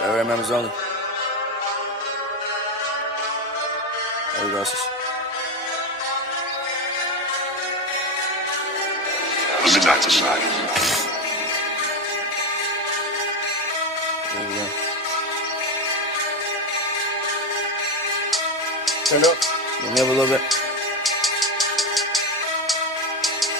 Every members only. There we go. The Midnight Society. There we go. Turn up. Let me up a little bit.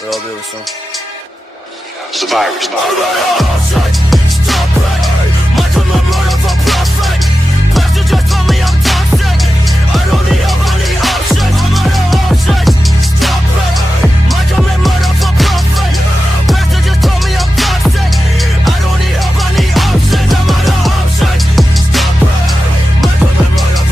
We'll all be able to soon. Survivors.